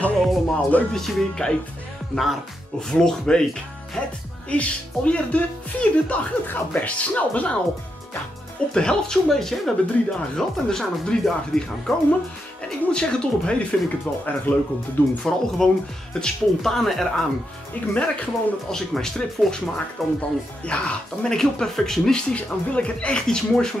Hallo allemaal. Leuk dat je weer kijkt naar Vlogweek. Het is alweer de vierde dag. Het gaat best snel. We zijn al ja, op de helft zo'n beetje. We hebben drie dagen gehad en er zijn nog drie dagen die gaan komen. En ik moet zeggen, tot op heden vind ik het wel erg leuk om te doen. Vooral gewoon het spontane eraan. Ik merk gewoon dat als ik mijn stripvlogs maak, dan, dan, ja, dan ben ik heel perfectionistisch. Dan wil ik er echt iets moois van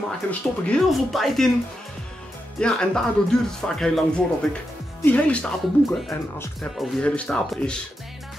maken. En dan stop ik heel veel tijd in. Ja, en daardoor duurt het vaak heel lang voordat ik die hele stapel boeken, en als ik het heb over die hele stapel, is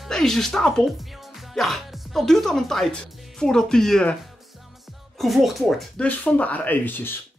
deze stapel, ja, dat duurt dan een tijd voordat die uh, gevlogd wordt. Dus vandaar eventjes.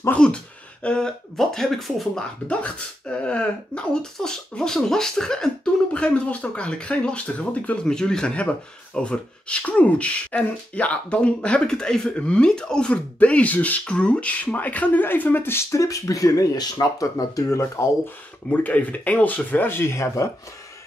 Maar goed, uh, wat heb ik voor vandaag bedacht? Uh, nou, het was, was een lastige en een gegeven moment was het ook eigenlijk geen lastige. Want ik wil het met jullie gaan hebben over Scrooge. En ja, dan heb ik het even niet over deze Scrooge. Maar ik ga nu even met de strips beginnen. Je snapt het natuurlijk al. Dan moet ik even de Engelse versie hebben.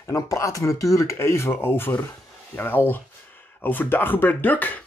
En dan praten we natuurlijk even over, jawel, over Dagobert Duck.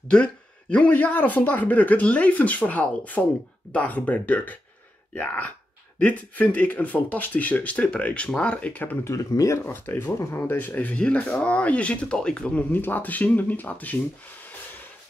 De jonge jaren van Dagobert Duck. Het levensverhaal van Dagobert Duck. Ja, dit vind ik een fantastische stripreeks. Maar ik heb er natuurlijk meer. Wacht even hoor, dan gaan we deze even hier leggen. Ah, je ziet het al. Ik wil nog niet laten zien, nog niet laten zien.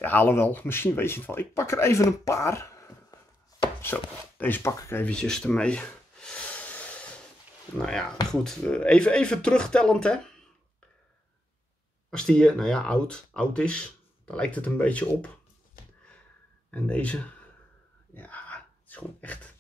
Ja, wel. Misschien weet je het wel. Ik pak er even een paar. Zo, deze pak ik eventjes ermee. Nou ja, goed. Even, even terugtellend, hè. Als die, nou ja, oud, oud is, dan lijkt het een beetje op. En deze, ja, het is gewoon echt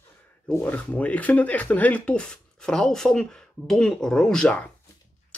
heel erg mooi. Ik vind het echt een hele tof verhaal van Don Rosa.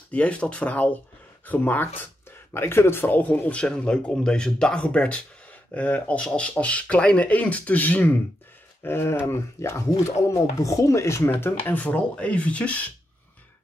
Die heeft dat verhaal gemaakt. Maar ik vind het vooral gewoon ontzettend leuk om deze Dagobert uh, als, als, als kleine eend te zien. Uh, ja, hoe het allemaal begonnen is met hem. En vooral eventjes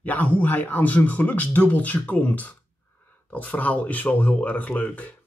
ja, hoe hij aan zijn geluksdubbeltje komt. Dat verhaal is wel heel erg leuk.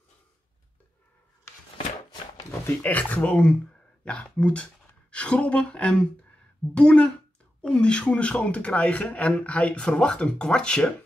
Dat hij echt gewoon ja, moet schrobben en boenen om die schoenen schoon te krijgen. En hij verwacht een kwartje.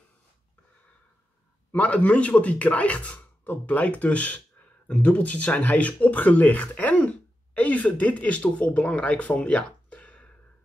Maar het muntje wat hij krijgt, dat blijkt dus een dubbeltje te zijn. Hij is opgelicht. En even, dit is toch wel belangrijk van, ja,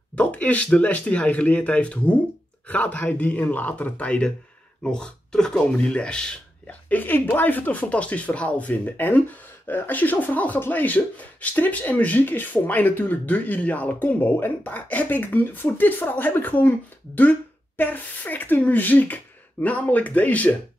dat is de les die hij geleerd heeft. Hoe gaat hij die in latere tijden nog terugkomen, die les? Ja, ik, ik blijf het een fantastisch verhaal vinden. En uh, als je zo'n verhaal gaat lezen, strips en muziek is voor mij natuurlijk de ideale combo. En daar heb ik, voor dit verhaal heb ik gewoon de perfecte muziek. Namelijk deze.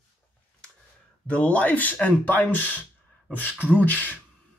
The Lives and Times of Scrooge.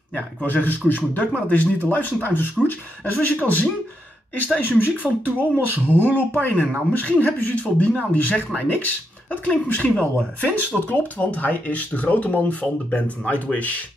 Ja, ik wou zeggen Scrooge McDuck, maar dat is niet The Lives and Times of Scrooge. En zoals je kan zien, is deze muziek van Tuomas Holopainen. Nou, misschien heb je zoiets van die naam, die zegt mij niks. Dat klinkt misschien wel uh, Vince, dat klopt, want hij is de grote man van de band Nightwish.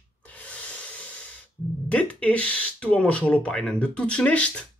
Dit is Tuomas Holopainen, de toetsenist.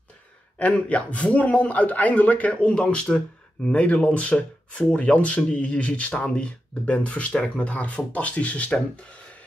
En ja, voorman uiteindelijk, hè, ondanks de Nederlandse Floor Jansen die je hier ziet staan, die de band versterkt met haar fantastische stem.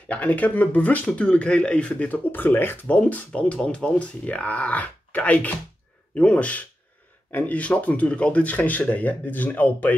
Ja, en ik heb me bewust natuurlijk heel even dit erop gelegd, want, want, want, want, ja, kijk, jongens. En je snapt natuurlijk al, dit is geen cd, hè? dit is een LP.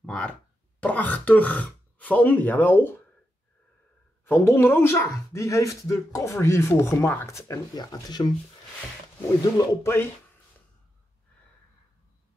Maar prachtig van, jawel, van Don Rosa. Die heeft de cover hiervoor gemaakt. En ja, het is een mooie dubbele LP.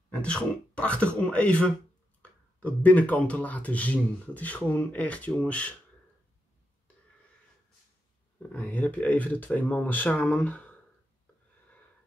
En het is gewoon prachtig om even dat binnenkant te laten zien. Dat is gewoon echt, jongens. Hier heb je even de twee mannen samen.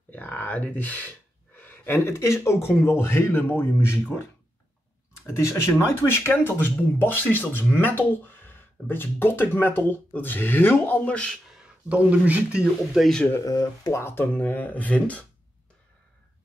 Ja, dit is... En het is ook gewoon wel hele mooie muziek hoor. Het is, als je Nightwish kent, dat is bombastisch, dat is metal. Een beetje gothic metal. Dat is heel anders dan de muziek die je op deze uh, platen uh, vindt.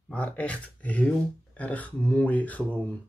Maar echt heel erg mooi gewoon.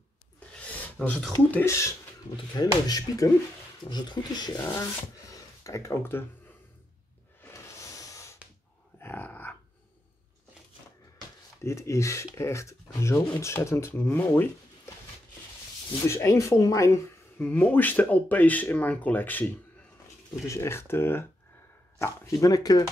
Als het goed is, moet ik heel even spieken. Als het goed is, ja. Kijk ook de. Ja. Dit is echt zo ontzettend mooi. Dit is een van mijn mooiste LP's in mijn collectie. Dat is echt, uh, ja, hier ben ik uh,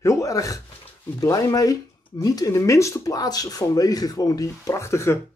heel erg blij mee. Niet in de minste plaats vanwege gewoon die prachtige,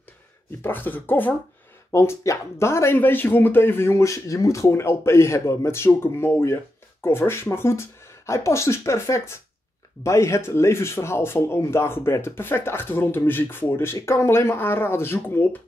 die prachtige cover. Want ja, daarin weet je gewoon meteen van jongens, je moet gewoon LP hebben met zulke mooie covers. Maar goed, hij past dus perfect bij het levensverhaal van oom Dagobert. De perfecte achtergrond en muziek voor. Dus ik kan hem alleen maar aanraden, zoek hem op.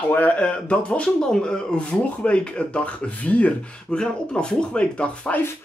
Nou, uh, uh, dat was hem dan. Uh, vlogweek dag 4. We gaan op naar vlogweek dag 5.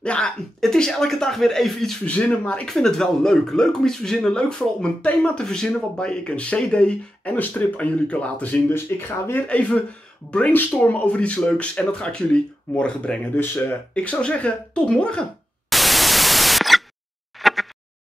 Ja, het is elke dag weer even iets verzinnen, maar ik vind het wel leuk. Leuk om iets te verzinnen, leuk vooral om een thema te verzinnen waarbij ik een cd en een strip aan jullie kan laten zien. Dus ik ga weer even brainstormen over iets leuks en dat ga ik jullie morgen brengen. Dus ik zou zeggen, tot morgen!